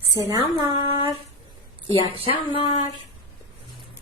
Selamlar. İyi akşamlar.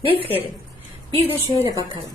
Neflerim. Bir de şöyle bakalım.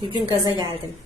Bugün gaza geldim.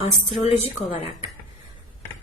Astrolojik olarak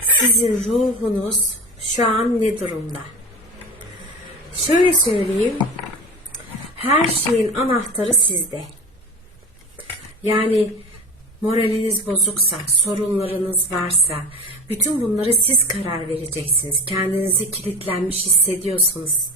sizin ruhunuz şu an ne durumda? Şöyle söyleyeyim. Her şeyin anahtarı sizde. Yani moraliniz bozuksa, sorunlarınız varsa, bütün bunları siz karar vereceksiniz. Kendinizi kilitlenmiş hissediyorsanız,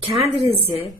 kendinizi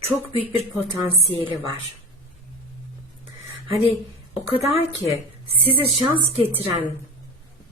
çok büyük bir potansiyeli var. Hani o kadar ki size şans getiren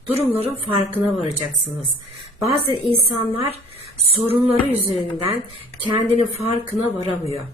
durumların farkına varacaksınız. Bazı insanlar sorunları yüzünden kendini farkına varamıyor.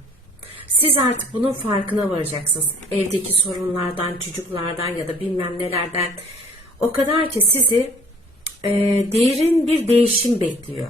Siz artık bunun farkına varacaksınız. Evdeki sorunlardan, çocuklardan ya da bilmem nelerden. O kadar ki sizi e, derin bir değişim bekliyor.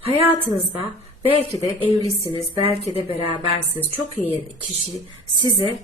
Hayatınızda belki de evlisiniz, belki de berabersiniz. Çok iyi kişi size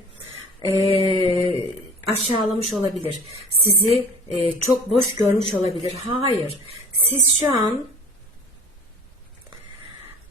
e, aşağılamış olabilir. Sizi e, çok boş görmüş olabilir. Hayır. Siz şu an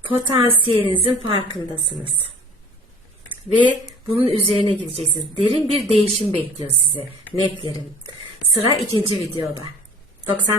potansiyelinizin farkındasınız. Ve bunun üzerine gideceksiniz. Derin bir değişim bekliyor sizi. Neflerim. Sıra ikinci videoda. 90